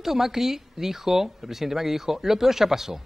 momento Macri dijo, el presidente Macri dijo, lo peor ya pasó.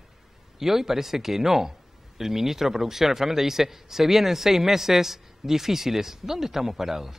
Y hoy parece que no. El ministro de Producción, el Flamante, dice, se vienen seis meses difíciles. ¿Dónde estamos parados?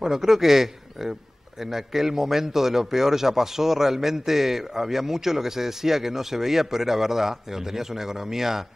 Bueno, creo que eh, en aquel momento de lo peor ya pasó, realmente había mucho de lo que se decía que no se veía, pero era verdad. Tenías una economía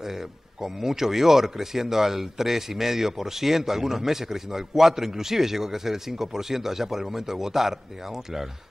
eh, con mucho vigor, creciendo al 3,5%, algunos meses creciendo al 4%, inclusive llegó a crecer el 5% allá por el momento de votar, digamos,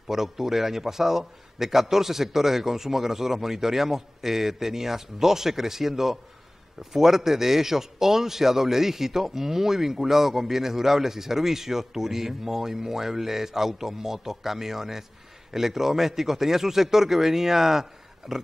por octubre del año pasado. De 14 sectores del consumo que nosotros monitoreamos, eh, tenías 12 creciendo fuerte, de ellos 11 a doble dígito, muy vinculado con bienes durables y servicios, turismo, inmuebles, autos, motos, camiones, electrodomésticos. Tenías un sector que venía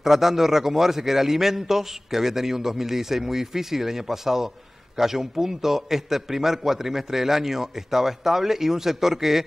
tratando de reacomodarse, que era alimentos, que había tenido un 2016 muy difícil, el año pasado cayó un punto, este primer cuatrimestre del año estaba estable, y un sector que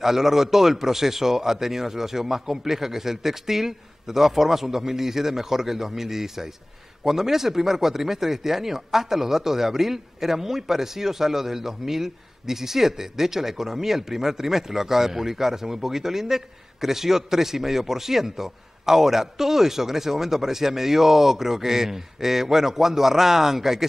a lo largo de todo el proceso ha tenido una situación más compleja, que es el textil, de todas formas un 2017 mejor que el 2016. Cuando miras el primer cuatrimestre de este año, hasta los datos de abril eran muy parecidos a los del 2017. De hecho, la economía el primer trimestre, lo acaba de publicar hace muy poquito el INDEC, creció 3,5%. Ahora, todo eso que en ese momento parecía mediocre, que, eh, bueno, ¿cuándo arranca y qué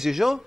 sé yo?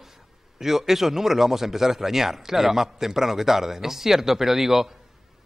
Yo esos números los vamos a empezar a extrañar, claro. más temprano que tarde, ¿no? Es cierto, pero digo,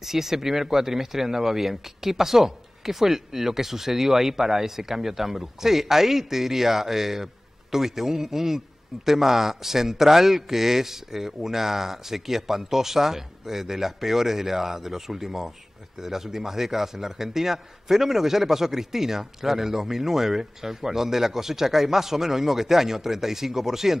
si ese primer cuatrimestre andaba bien, ¿qué, pasó? ¿Qué fue lo que sucedió ahí para ese cambio tan brusco? Sí, ahí te diría, eh, tuviste un, tema central que es eh, una sequía espantosa, de las peores de, la, de los últimos este, de las últimas décadas en la Argentina. Fenómeno que ya le pasó a Cristina en el 2009, donde la cosecha cae más o menos lo mismo que este año, 35%.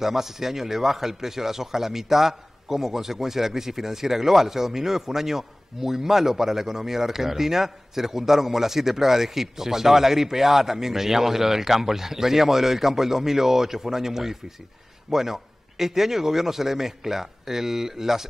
Además, ese año le baja el precio de la soja a la mitad como consecuencia de la crisis financiera global. O sea, 2009 fue un año muy malo para la economía de la Argentina. Se le juntaron como las siete plagas de Egipto. Faltaba la gripe A también. Veníamos de lo del campo. Veníamos de lo del campo del 2008. Fue un año muy difícil. Bueno, este año el gobierno se le mezcla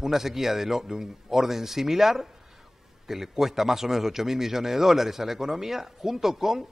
una sequía de, un orden similar que le cuesta más o menos 8 mil millones de dólares a la economía, junto con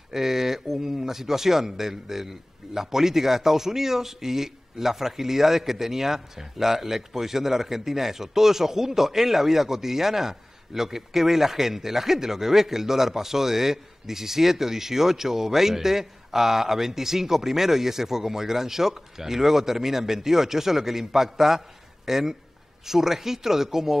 eh, una situación de, las políticas de Estados Unidos y las fragilidades que tenía la, exposición de la Argentina a eso. Todo eso junto en la vida cotidiana, lo que ¿qué ve la gente. La gente lo que ve es que el dólar pasó de 17 o 18 o 20 a, 25 primero y ese fue como el gran shock y luego termina en 28. Eso es lo que le impacta en su registro de cómo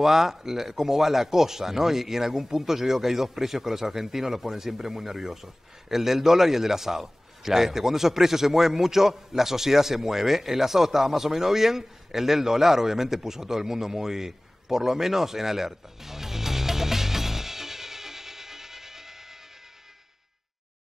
va, cómo va la cosa, ¿no? y, en algún punto yo digo que hay dos precios que los argentinos los ponen siempre muy nerviosos, el del dólar y el del asado. Este, cuando esos precios se mueven mucho, la sociedad se mueve. El asado estaba más o menos bien, el del dólar obviamente puso a todo el mundo muy, por lo menos, en alerta.